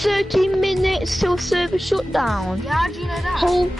30 minutes till server shutdown. Yeah, do you know that? Hold,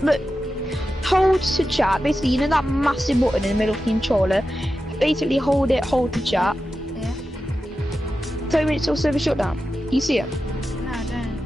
look, hold to chat. Basically, you know that massive button in the middle of the controller. Basically, hold it, hold to chat. Yeah. 30 minutes till server shutdown. You see it? No, I don't.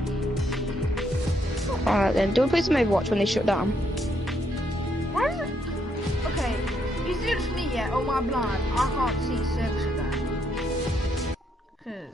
Alright then, don't play some Overwatch when they shut down. Why is it? Okay, is it just me yet? Oh my blind, I can't see service of that. Cause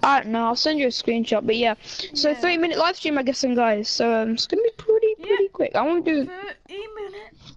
I don't know, I'll send you a screenshot, but yeah. So Yeah. 30 minute live stream, I guess, then guys. So um, it's gonna be pretty, Yeah. pretty quick. I won't do. 30 minutes.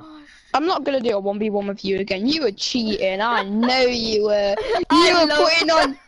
Oh, I'm not gonna do a 1v1 with you again. You were cheating. I know you were. You I were putting on.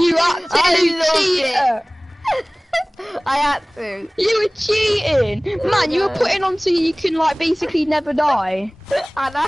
You absolute cheater. I had to. You were cheating, man. You were putting on so you can like basically never die. I know.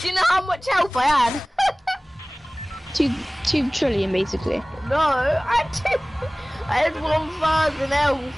Do you know how much health I had? Two, two trillion basically. No, I did. I had 1,000 health.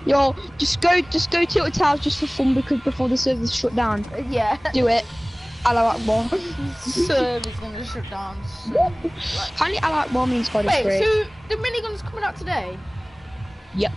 Yo, just go, just go tilt towers just for fun because before the server's shut down. yeah. Do it. I Allah Akbar. Server's gonna shut down. soon. Apparently Allah Akbar means God is Wait, great. so the minigun's coming out today? Yep.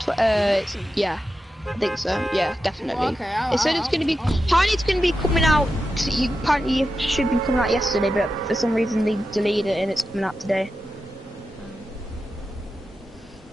Tw- uh, yeah. I think so. Yeah, definitely. Okay, I'll- It said it's gonna be. Apparently, it's gonna be coming out. You apparently it should be coming out yesterday, but for some reason they delayed it and it's coming out today.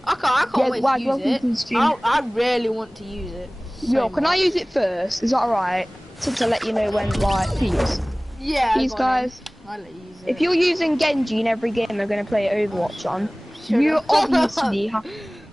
I can't, I can't Yeah, wait to use welcome it. to. I, I really want to use it. so Yo, can I use it first? Is that alright? To, to let you know when, like, please, Yeah. please, go on then. guys. I'll let you use it. If you're using Genji in every game they're gonna play Overwatch on, Shut you up. obviously have.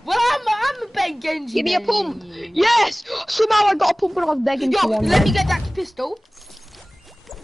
Well, I'm, I'm a big Genji. Give me a pump. Yes! Somehow I got a pump and I was begging Yo, for one. let then. me get that pistol.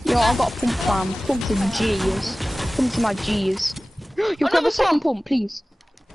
Yo, I got a pump fam. Pump to G's. Pump to my G's. You can have Another a second pump, please.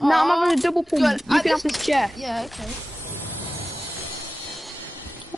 No, I'm having a double pull. You I can have this chair. Yeah, okay.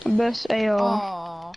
Burst AR. Eh, oh.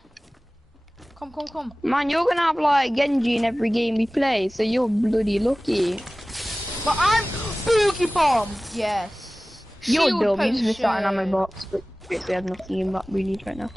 Come, come, come. Man, you're gonna have like Genji in every game we play, so you're bloody lucky. But I'm Boogie Bomb. Yes. You're Shield dumb. You just an ammo box, but basically I have nothing in that we need right now.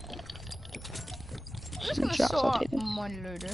I'm just gonna Shots, I'll take out my loader.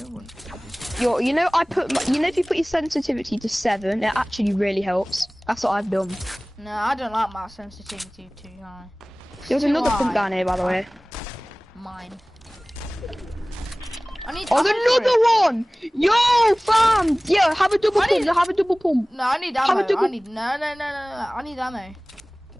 Yo, you know I put my, you know if you put your sensitivity to seven, it actually really helps. That's what I've done. No, I don't like my sensitivity too high. There's Too another pump down here, by the way. Mine. I need. Oh, I there's need- another one! Yo, fam! Yeah, have a double I pump. need- Have a double pump. No, I need Have a ammo. I need no, no, no, no, no. I need ammo.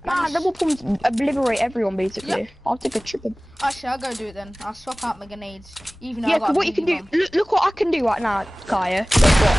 Nah, double pumps obliterate everyone basically. Yep. I'll take a triple. Actually, I'll go do it then. I'll swap out my grenades. Even though Yeah, I got 'cause a what you can do, look, look what I can do right now, Kaya. Look what?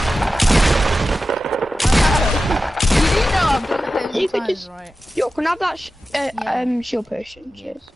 You do know I've done it loads You could times, just- right? Yo, can I have that sh uh, Yeah. um shield potion? Cheers.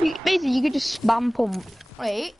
You, basically, you could just spam pump. Wait.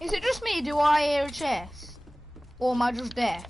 Is it just me? Do I hear a chest? Or am I just deaf?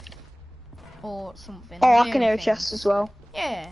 Or something? Oh, I'm I can hear a chest as well. Yeah.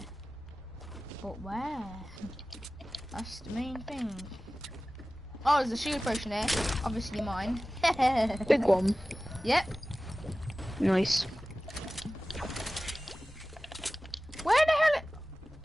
But where? That's the main thing. Oh, there's a shield potion there. Obviously mine. Big one. Yep. Nice. Where the hell? It...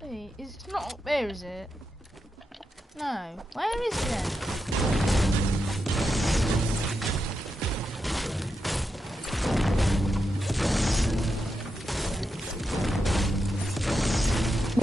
Wait, is it's not up there, is it? No. Where is it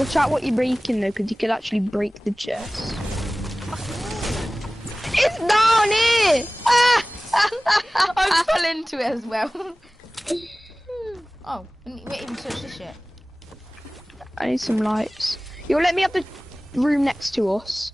Watch out what you're breaking though, because you could actually break the chest. It's down here! I fell into it as well. oh, we didn't even touch this yet. I need some lights. You'll let me have the room next to us.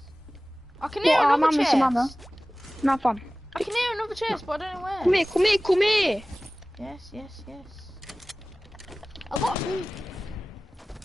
I can hear What, another chest. No, fun. I can hear another chest, but I don't know where. Come here, come here, come here! Yes, yes, yes. I got food.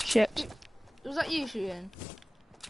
Shit. Was that you shooting?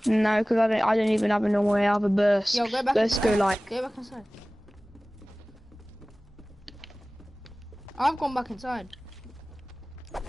No, because I don't, I don't even have a normal way. I have a burst. Yo, go back Let's go like. Go back inside. I've gone back inside.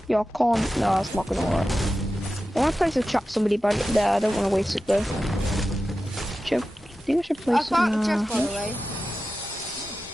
Yo, I can't. No, that's not gonna work. I want to place a trap somebody, but there, I don't want to waste it though. Should, I think I should I place it. found a chest, by the way.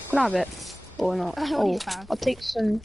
Can I have it? Or not? oh, I'll take some.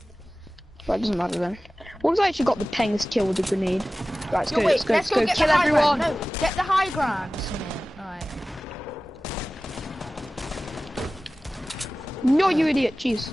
Right, doesn't matter then. What if I actually got the peng's kill with the grenade? Right, let's Yo, go, wait, let's go, let's let's go go, get kill the high everyone! ground. No, get the high ground. Alright. No, you idiot, jeez.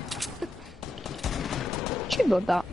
Should build that.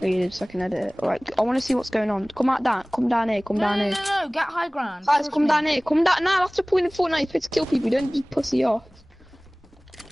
Wait a second edit. Alright, I want to see what's going on. Come out down. Come down here. Come No, down no, here. no, no, get high ground. Guys, Trust come me. down here. Come down. Now that's the point of Fortnite. You're supposed to kill people. Don't just pussy off.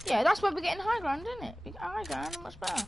Yeah, that's why we're getting high ground, isn't it? We get high ground, much better.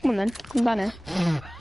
Come on then. Come down here.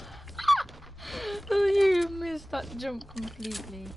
oh, you missed that jump completely.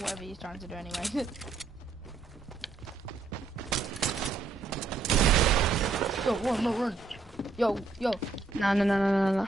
Whatever he's trying to do anyway. yo, run, run, run. Yo, yo. No, no, no, no, no, no.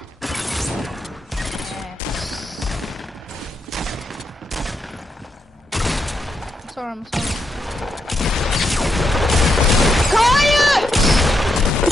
I'm sorry, I'm sorry. Quiet!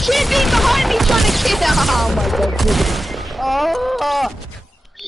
Kid being behind me trying to kill Oh my god. Oh!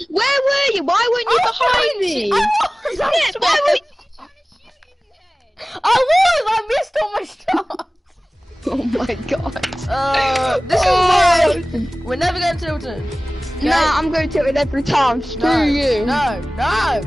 Where were you? Why weren't you behind me? I was! I Yeah, why were you? I was! I missed all my shots! Oh my god. Uh, this is Oh. why we're never getting tilted. Nah, I'm going to it every time. Screw no, you. No, no.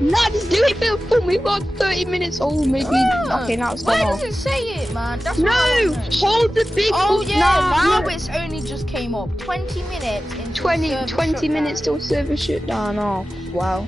Nah, just do it for full. We've got 30 minutes. Oh, maybe. Ah, Okay, now it's Where gone does off. it say it, man? That's No! what I wanna know. Hold the big Oh button. yeah, Nah, now no. it's only just came up. 20 minutes into 20, server 20 shutdown. minutes till server shutdown. Oh, wow.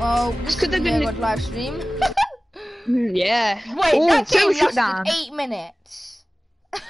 Oh, this Could could have have been been- a good live stream. Mm, yeah. Wait, oh, that game lasted shutdown. eight minutes.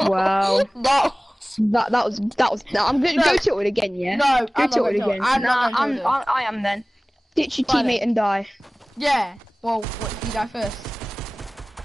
Wow. no, That that was that was. No, I'm gonna No. go to it again. Yeah. no, Go I'm to not it going to. again. I'm nah, not going I'm, to. I, I am then. Ditch your teammate and die. Yeah. Well, what, you die first.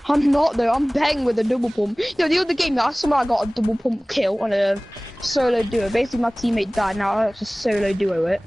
I'm not though. I'm bang with a double pump. Yo, the other game, I I got a double pump kill on a solo duo. Basically, my teammate died. Now I just solo duo it,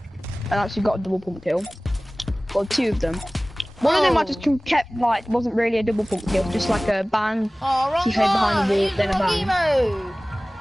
and actually got a double pump kill. Well, two of them. One of them I Oh. just kept like wasn't really a double pump kill, just like a ban. Oh, wrong He hid behind the wall, then a ban. Emo.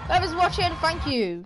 Whoever's watching, thank you.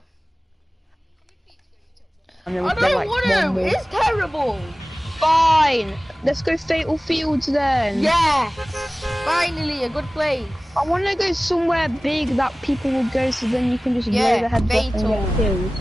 I don't want to. It's terrible. Fine. Let's go Fatal Fields then. Yes. Finally, a good place. I want to go somewhere big that people will go, so then you can just Yeah, blow the heads off and get killed.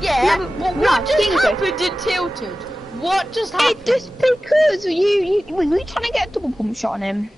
Yeah. Yeah, but- well, no, what just things are- happened in Tilted? What just happened? It just because you, you, were you trying to get a double pump shot on him?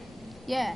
Yeah.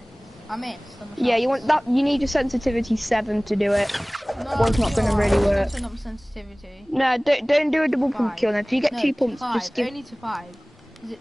I missed. on Yeah, you want that. You need a sensitivity seven to do it. No, it's not gonna really work. turn up sensitivity. No, don't don't do a double pump kill. And if you get No, two pumps, five. just give. Only to five. Is it?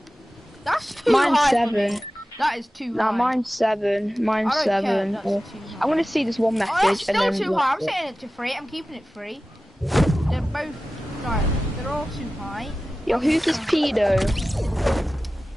That's too Mine's high seven. That is too Nah, high. mine's seven. Mine's seven. Or- That's too high. I want to see this one Oh, message that's and still then. too high. I'm setting it to free. I'm keeping it free. They're both right. They're all too high. Yo, who's this pedo?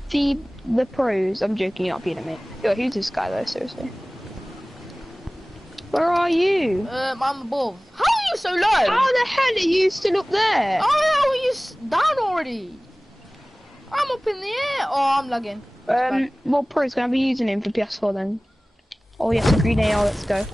Feed the pros. I'm joking, you're not feeding me. Yo, who's this guy though? Seriously. Where are you? Um, I'm above. How are you so low? How the hell are you still up there? Oh, How are you s- down already? I'm up in the air. Oh, I'm lagging. Um, well, pros gonna be using him for PS4 then. Oh yes, a green AR. Let's go.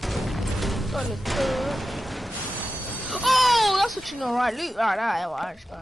Oh, that's such an alright loot right there. Well, actually,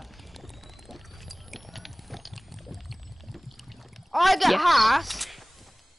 I get Yes. Haas.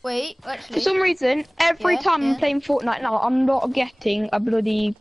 Wait, For some reason, every Yeah, time yeah. I'm playing Fortnite now, I'm not getting a bloody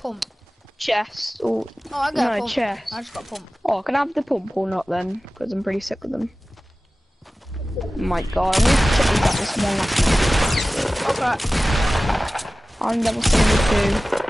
pump. chest or Oh, I got no pump. chest. I just got pump. Oh, can I have the pump or not then? Because I'm pretty sick of them. Oh my god, I'm gonna check these out this one Okay. I'm level 72.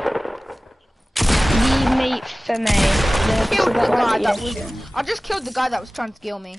The mate for me. Yeah, Killed so the guy one- that was. I just killed the guy that was trying to kill me.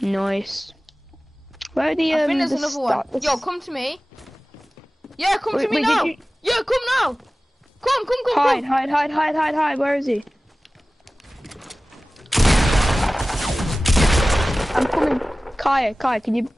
Nice. Where are the I um think there's the another one. Yo, come to me. Yeah, come Wait, to me wait, now. you- Yeah, come now. Come, come, come, Hide, come. hide, hide, hide, hide, hide. Where is he? I'm coming. Kaya, Kaya, can you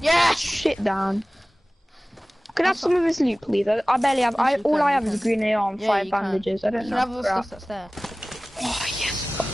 Yeah. shit down? Can I have some of his loot, please? I, I barely have. I all can, I have is a can. green AR and Yeah, five you can. bandages. I don't can know. have all the stuff that's there.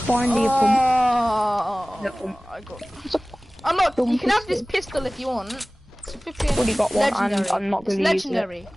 Yes, finally pump. I got. It's I'm not. Dumb You can have this pistol. pistol if you want. It's 50 Already got one, and legendary. I'm not gonna use it. legendary.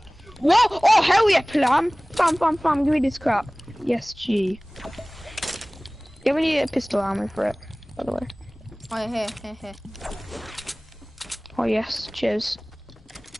What? Oh hell yeah, Plam! Plam, Plam, Plam, give me this crap. Yes, G. Yeah, we need a pistol ammo for it, by the way. Oh, here, here, here. Oh yes, cheers.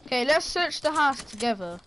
Okay, let's search the house together.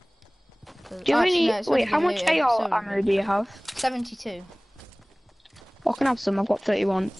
Do you have any? Wait, how much AR ammo do you have? 72. I can have some. I've got 31.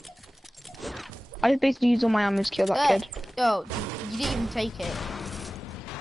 I just basically used all my ammo to kill that Yeah. kid. Yo, you didn't even take it.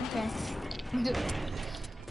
Okay.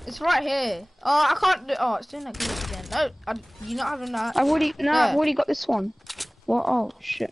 It's right here. Oh, I can't do. Oh, it's doing that glitch again. No, I, you're not having that. I've already no, Yeah. I've already got this one. What? Oh shit.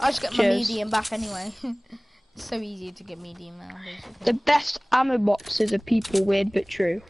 I just get my medium back anyway. it's so easy to get medium now, basically. The best ammo boxes are people weird but true.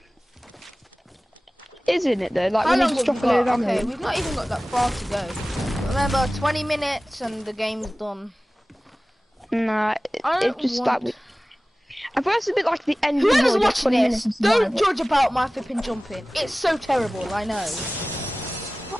Isn't it though? Like How when long you have just we drop a load got? Okay, we've not even got that far to go. Remember, 20 minutes and the game's done. Nah, it, I it just want- like. I thought it's a bit like the end of the Whoever's watching this, don't judge about my flipping jumping. It's so terrible, I know.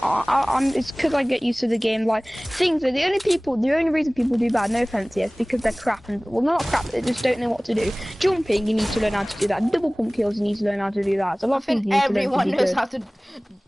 I, I, I'm, it's because I get used to the game. Like things are the only people, the only reason people do bad, no offense, yes, because they're crap and well, not crap. They just don't know what to do. Jumping, you need to learn how to do that. Double pump kills, you need to learn how to do that. So a lot I of things think you to everyone knows how to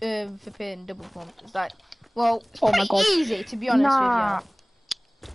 um, flipping double pump. It's like, well, it's Oh my God. easy to be honest Nah, with you.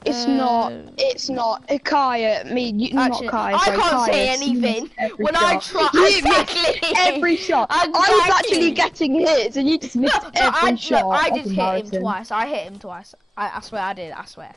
It's Uh, not. It's not. Kaya, me, you, Actually, not Kaya. I sorry, can't Kaya, say anything when I try. You Exactly. every shot. I was actually getting hits, and you just missed No, every I, shot. look, I did hit him twice. I hit him twice. I, I swear I did. I swear.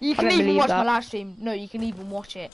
You can even watch my live stream. No, you can even watch it.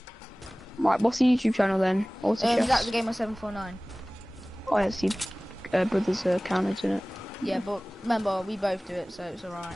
Right, what's the YouTube channel then? What's Um, that's the game of seven four nine. Oh, yeah, see, uh, brothers uh, account, isn't it? Yeah, but remember we both do it, so it's alright.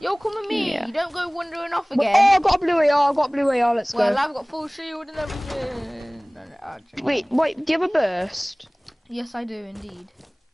Yo, come with me. Yeah. You don't go wandering off Well, again. oh, I got a blue AR, I got a blue AR, let's well, go. Well, I've got full shield and everything. No, no, Wait, wait, do you have a burst? Yes, I do indeed.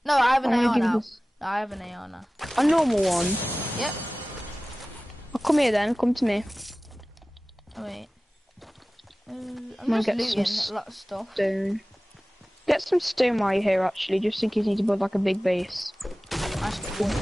No, I have an I'm AR now. this- I have an AR now. A normal one. Yep. Oh, come here then, come to me. Oh, wait. Uh, I'm gonna just get looting some a lot of stuff. Stone. Get some stone while you're here, actually, just in case you need to build like a big base. I should get The one.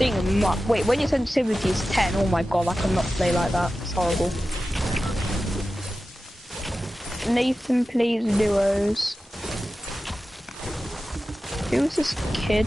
thing, wait, when your sensitivity is 10, oh my god, I cannot play like that. It's horrible. Nathan plays duos. Who's this kid?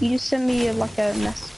You just sent me uh, like a mess.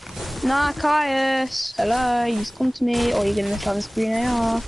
Nah, Caius! Hello, you just come to me, or you're gonna miss out this green AR.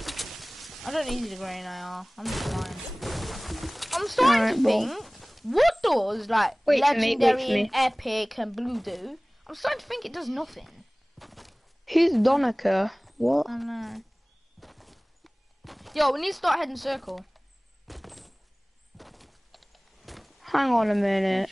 I don't need the green AR. I'm fine. I'm starting Alright, to well- think, what does like Wait for me, wait legendary me. epic and blue do? I'm starting to think it does nothing. Who's Donica? What? I know. Yo, we need to start heading circle. Hang on a minute.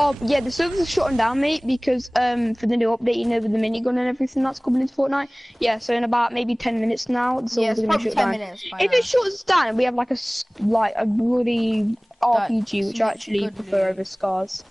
Oh, yeah, the servers are shutting down, mate, because um for the new update, you know, with the minigun and everything that's coming into Fortnite. Yeah, so in about maybe 10 minutes now, the servers it's are going to shut 10 down. minutes If now. it shuts down we have like a s- like a bloody RPG, which I actually prefer loot. over scars.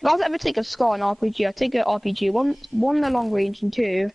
If I was to ever take a scar and RPG, I'd take an RPG. One, one the long range and two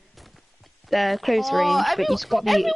the close Oh, range, every- but you've got the Everywhere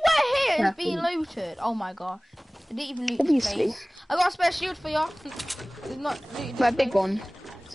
here is careful. being looted. Oh my gosh. I didn't even loot Obviously. I got a spare shield for you. It's not a big one.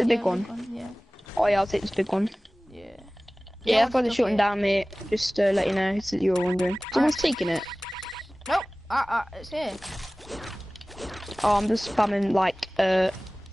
It's a Yeah, big one. Yeah. Oh yeah, I'll take this big one. Yeah. Yeah, that's why what's they're up shutting here? down, mate. Just to let you know, so you were wondering. Someone's taking it. Nope. Uh, uh, it's here. Oh, I'm just spamming like uh,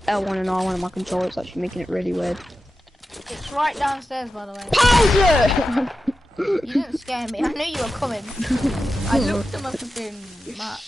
L1 and R1 on my controller. It's actually making it really weird. It's right downstairs, by the way. Pause You didn't scare me. I knew you were coming. I looked at my flipping map.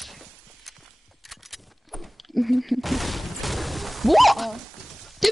what? Oh,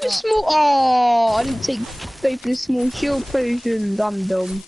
Do a small. Oh, I didn't take both of the small shield potions. I'm dumb.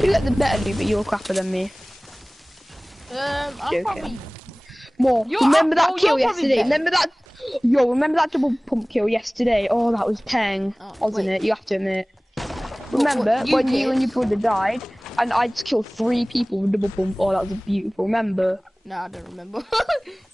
You get the better loot, but you're crapper than me. um, I'm probably. More. You're remember that oh, kill yesterday? Remember that? Yo, remember that double pump kill yesterday? Oh, that was peng, Oh, wasn't wait. it? You have to admit. what Remember you when you and your brother died, and I just killed three people with double pump? Oh, that was beautiful. Remember? No, I don't remember.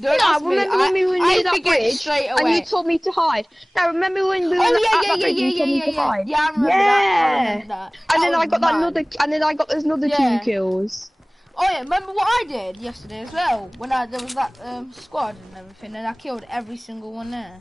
No, don't me. remember I, when we were I near that bridge and you told me to hide? Now remember when we were Oh at yeah, that yeah, yeah, bridge yeah, and you yeah, told me to yeah. hide? Yeah, I remember that. I remember that. And then I was got that mad. another, and then I got those another Yeah. two kills. Oh yeah, remember what I did yesterday as well? When I there was that um, squad and everything, and I killed every single one there,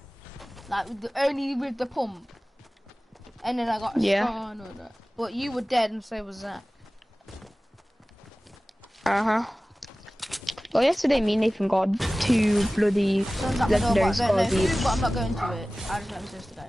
like with the, only with the pump. And then I got a Yeah. scar and all that. But you were dead, and so was that. Uh huh. Well, yesterday me and Nathan got two bloody Someone's at my door, legendary but I don't know scars each. who, but I'm not going to it. I just let my sister go.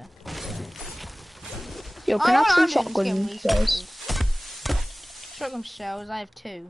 Yo, Oh, can I have some I'm just shotgun shells? Shotgun shells, I have two.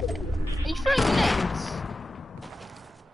Are you throwing nets?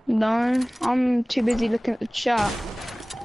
No, I'm too busy looking at the chat.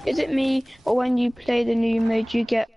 Is it me, or when you play the new mode, you get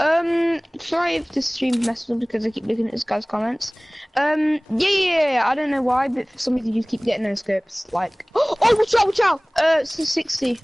Um, sorry if the stream's messed up because I keep looking at this guy's comments. Um, yeah, yeah, yeah, I don't know why, but for some reason you keep getting those scopes. Like, oh, watch out, watch out! Uh, it's a 60.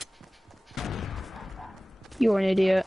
You're an idiot.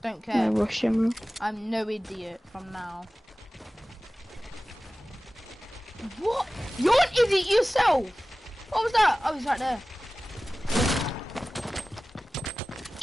Don't care. No, rush him. I'm no idiot from now. What? You're an idiot yourself! What was that? Oh, he's right there.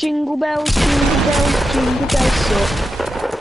Jingle bells, jingle bells, jingle bells suck.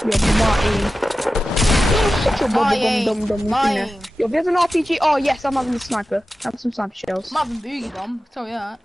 You're Marty. You're such a bum Lying, dum dum dum. lying. Yo, there's an RPG. Oh yes, I'm having a sniper. Have some sniper shells. I'm having boogie bomb. Tell you that.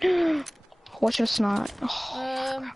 Watch your snipe. Oh, Um,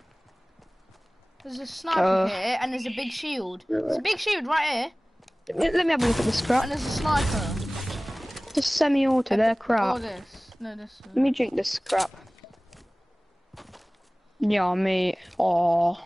there's a sniper Uh. here, and there's a big shield. There's a big shield right here, let let me have a look at this crap. and there's a sniper. Just semi-auto. They're Oh, crap. this. No, this. Let me drink this crap. Yeah, mate. Oh,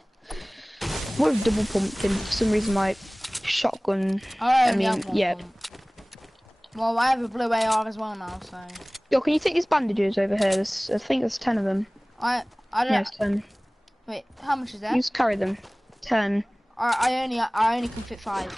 we've double pumped him for some reason. My shotgun. Oh, I, only mean, yeah. pump. Well, I have a blue AR as well now, so Yo, can you take these bandages over here? There's, I think there's ten of them. I I don't. It's ten. Wait, how much is that? You just carry them. Ten. I, I only I only can fit five.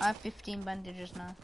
I have 15 bandages now.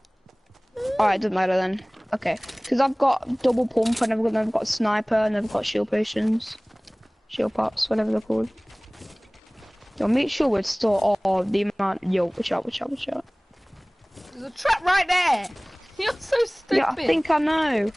Alright, doesn't matter then. Okay, because I've got double pump and I've got, I've got sniper and I've got shield potions, shield pots, whatever they're called. Yo, make sure we store all the amount. Yo, watch out, watch out, watch out. There's a trap right there. You're so stupid. Yeah, I think I know.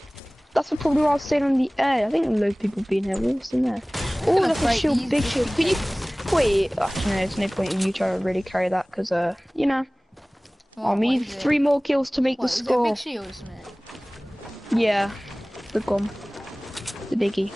That's probably why I was staying on the air. I think loads of people been here. What's in there? Oh, that's a shield, big shield. Can you wait? Actually, no, there's no point in you trying to really carry that because, uh, you know, I need is it? three more kills to make What, the score. big shield, isn't? Yeah, the gum, the biggie.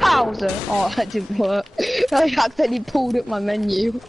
Bowser! Oh, that didn't work. I accidentally pulled up my menu.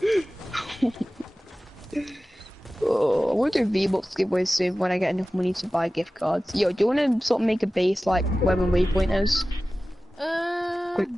oh, I want to do V-Bucks giveaways soon when I get enough money to buy gift cards. Yo, do you want to sort of make a base like where my waypoint is? Uh, Quick.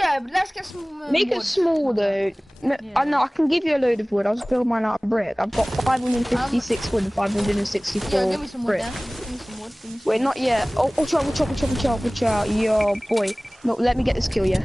Yeah, but let's get some. Uh, Make wood. it small though. No, I Yeah. know I can give you a load of wood. I'll just build mine out of brick. I've got 556 wood and 564 Yeah, give me some wood brick. then. Give me some wood. Give me some Wait, wood. not yet. Oh, watch out, watch out, watch out, watch out, watch out. Yo, boy. No, let me get this kill, yeah.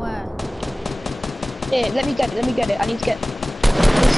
Where? Here, let me get it, let me get it. I need to get this,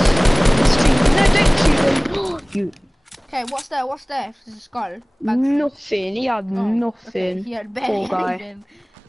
this tree. No, don't shoot him. you, Okay, what's there? What's there? There's a skull. Back- nothing. He had Oh, nothing. Okay, he had barely Poor guy.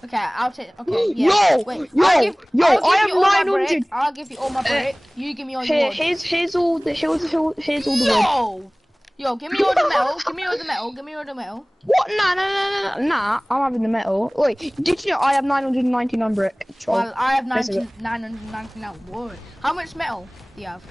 Okay, I'll take. Okay, yeah. Yo, Wait, yo, I'll give, yo, I'll give I have you my 900. brick, I'll give you all my brick. you give me all your Here, here's, here's all the, here's, here's, here's all the wood. Yo! Yo, give me all the metal. Give me all the metal. Give me all the metal. What? Nah, nah, nah, nah, nah. I'm having the metal. Wait, did you know I have 999 brick? Well, I have 19, 999 wood. How much metal do you have?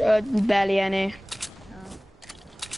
Uh, barely any.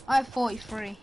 I have 43.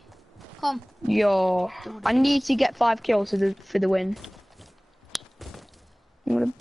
Come. Yo, I need to get five kills for the for the win. I'm gonna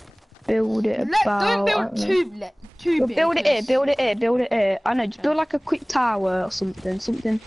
build it Let, about. don't build too, let, too Yo, big. build it here, build it here, build it here. I know, just build like a quick tower or something, something.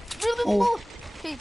Oh. Okay.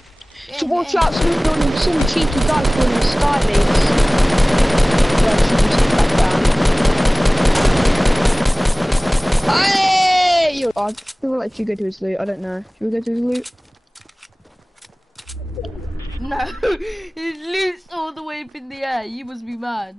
So watch out, some building, some cheeky guys building sky base. Yeah, should we take that down? Hey! Yo, I feel like should go to his loot. I don't know. Should we go to his loot? No, it loots all the way up in the air. You must be mad.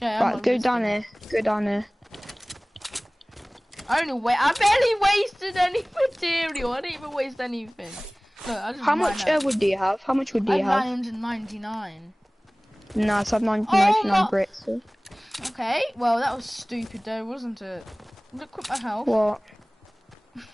Okay, I'm right, go down it. there. Go down there. I only wait. I barely wasted any material. I didn't even waste anything. Just How much uh, wood do you have? How much wood do you have have? 999. No, it's Oh, 999 my- bricks. So. Okay, well that was stupid though, wasn't it? Look at my health. What?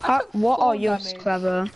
How, what are you damage. clever?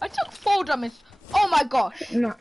I took four damage. Oh my gosh. No.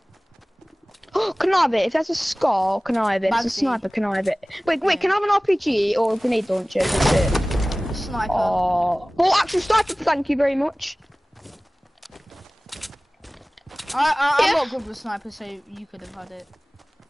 Oh, can I have it? If that's a scar, can I have it? If it's a sniper, can I have it? Wait, wait, Yeah. can I have an RPG or a grenade launcher? That's it. Sniper. Oh, oh, actual sniper, thank you very much. I, I, I'm Yeah. not good with snipers, so you could have had it.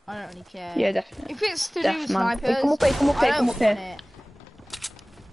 I don't really care. Yeah, definitely. If it's to do with man. snipers, Hey, come up here, come up here, come up here. it.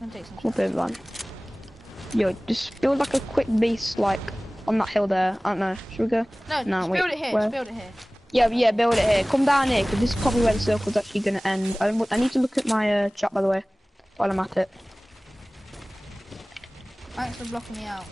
I'm gonna Come up here, man. Yo, just build like a quick base, like, on that hill there. I don't know. Should we go? No, No, wait, build it here. where? Just build it here. Yeah, yeah, build it here. Come down here, because this is probably where the circle's actually going to end. I, I need to look at my uh, chat, by the way, while I'm at it. Thanks for blocking me out.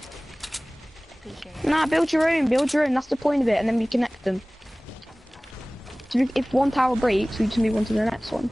Appreciate it. Nah, build your own, build your own, that's the point of it, and then we connect them. So if, if one tower breaks, we just move on to the next one.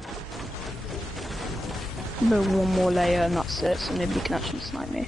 Build one more layer, and that's it, so nobody can actually snipe me.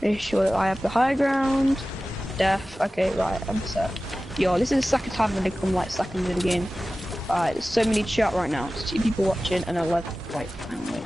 Make sure that I have the high ground. Death, okay, right, I'm set. Yo, this is the second time when they come like second in the game. Alright, there's so many chat right now. Two people watching and 11. Wait, hang on, wait.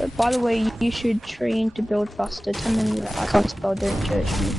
Uh, by the way, you should train to build faster. 10 minutes, I can't spell, don't judge me.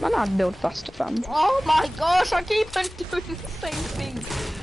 Man, I'd build faster, fam. Oh my gosh, I keep on doing the same thing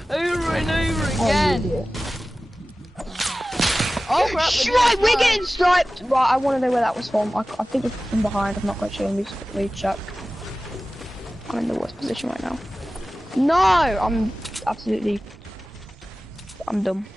over and over Oh, again. idiot. Oh crap, we're Right, we're getting striped! Right, I want to know where that was from. I, I think it's from behind, I'm not quite sure. Let me just quickly check. I'm in the worst position right now. No! I'm absolutely... I'm dumb.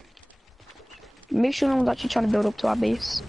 Make sure no one's actually trying to build up to our base.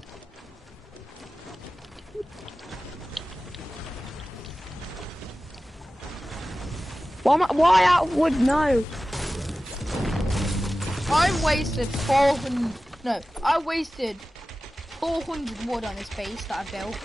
Why, am I, why out of wood? No! I wasted 400. No, I wasted 400 wood on this base that I built.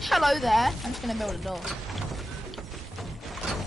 Hello there. I'm just gonna build a door.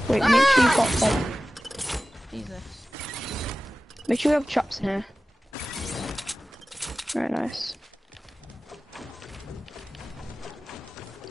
Wait, make sure you've got like... Jesus. Make sure you have traps in here. Very nice.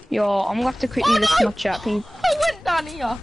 Yo, I'm gonna have to quickly Oh, list no! my chat. You- I went down here.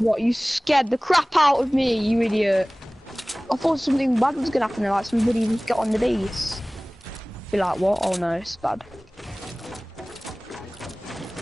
What, you scared the crap out of me, you idiot. I thought something bad was gonna happen, like somebody get on the base. Be like, what? Oh no, it's bad.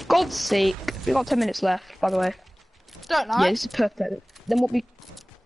God's sake. We got 10 minutes left, by the way. Don't know. Yeah, this is perfect. Then what we...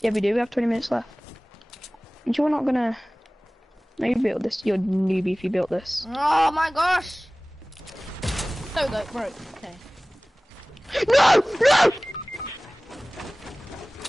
Yeah, we do. We have 20 minutes left. And you're not gonna... No, you built this. You're a newbie if you built this. Oh my gosh. There we go, broke. Okay. No! No!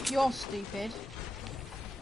You're stupid.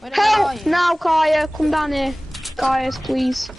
Where the are Help! you? Now, Kaya, come down here. Kaya, please.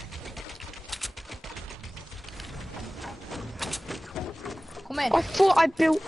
Come in. I thought I built...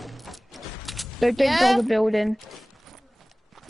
No, don't Yeah? build the building.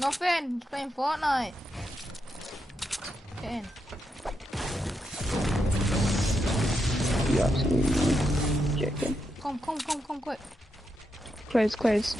Nothing. Just playing Fortnite. Get in. You absolutely joking. Come, come, come, come, quick. Close, close.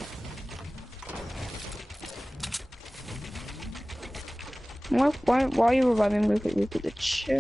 Why, why, why are you reviving? Look at the chat.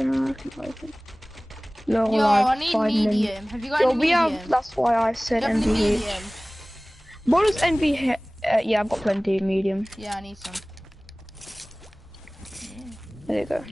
No, Yo, I need medium. Have you got Yo, any we medium? have. That's why I said MVH. What is MVH? Uh, yeah, I've got plenty of medium. Yeah, I need some. There you go.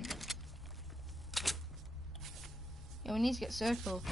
Yeah, we need to get circle.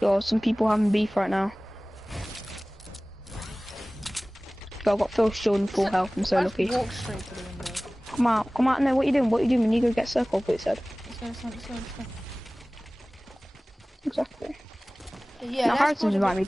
Yo, some people having beef right now. Yo, I've got Phil Shield and full health. I'm so I lucky. Come out, come out. No, what you doing? What you doing? We need to go get circle. What you said. Let's go, let's go, let's go, let's go. Exactly. Yeah, now Harrison's put me.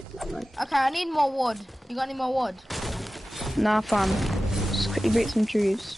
Okay, I need more wood. You got any more wood? Nah, fam. Just quickly break some trees.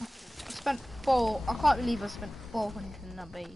I spent four. I can't believe I spent 400 in that base.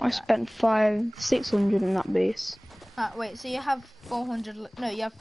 I spent five, six hundred in that base. Ah, wait, so you have 400. No, you have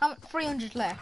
how much? 300 left.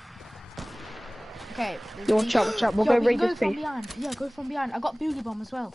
Okay. Yo, watch out, watch out. We'll Yo, go we raid go from behind. Yeah, go from behind. I got boogie bomb as well.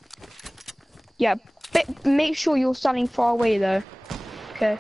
Yeah, but make sure you're standing far away though. Okay.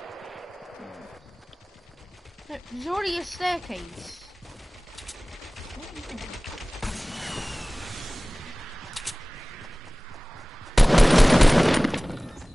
There's already a staircase.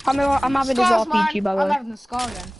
I'm, I'm having this Scars, RPG man. by the I'm way. having the scar gun.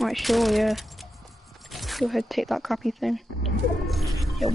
Right, sure, yeah. Go ahead, take that crappy thing.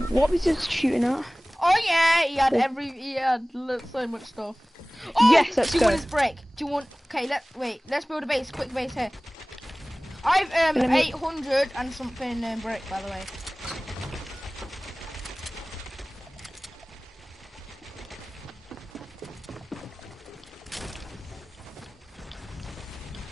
What was this shooting at? Oh yeah, he had every. He had so much stuff. Oh, Yes, let's do you go. want his brick? Do you want? Okay, let wait. Let's build a base. Quick base here. I've um Let me- 800 and something um, brick by the way.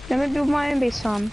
Let me build my own base, fam.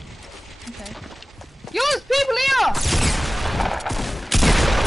Okay. Yo, there's people Stop!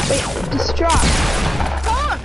Wait, just drop. Come on!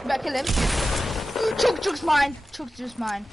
Did I kill him? Mm, Chook, Chook's mine. Chook's just mine.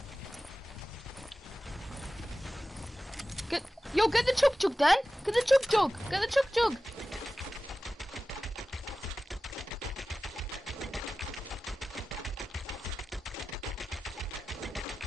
Get, yo, get the Chook Chook then. Get the Chook Chook. Get the Chook Chook.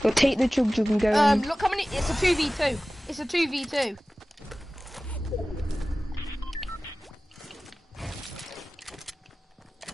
Go take the Chook Chook and go. Um, in. look how many, it's a 2v2. It's a two v two.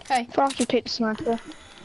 Okay. If I have to take the sniper.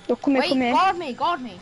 Yo, come here, come here. guard me, guard me.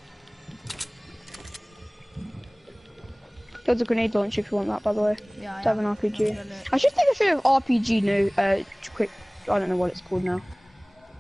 There's a grenade launcher if you want that, by the way. Yeah, I have an RPG. I should think I should have RPG now. Uh, quick. I don't know what it's called now.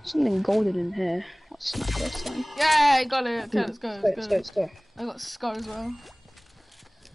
Something golden in here. What's sniper time? Yeah, got it. Okay, let's go. Let's go. let's go, I got Scar as well.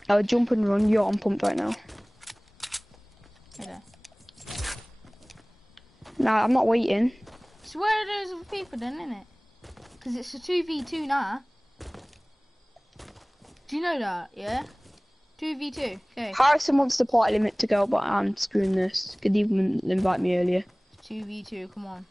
Uh, jump and run. Yo, I'm pumped right now. Hey. Nah, I'm not waiting. So where are those other people then, isn't it? Because it's a 2v2 now. Do you know that, yeah? 2v2, okay. Harrison wants the party limit to go, but I'm screwing this. Could even invite me earlier. 2v2, come on.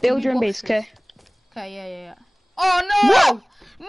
Build your own base, okay? Okay, yeah, yeah, yeah. Oh no!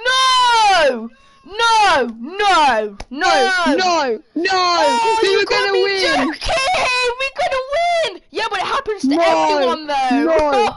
No! No! No! No! No! No! Oh, we were gonna win! joking! We gonna win! Yeah, but it happens to No, everyone though. no,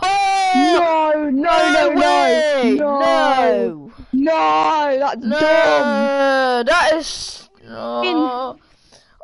No! No! No! No! way! No! No! No! That's No! dumb! That is. No. Oh.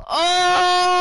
oh!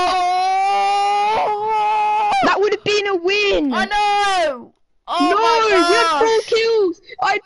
That would have been a win! I know. Oh no! We had four kills! I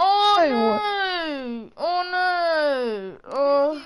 Oh No. Oh no! Oh.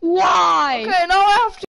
Why? Okay, now I have to.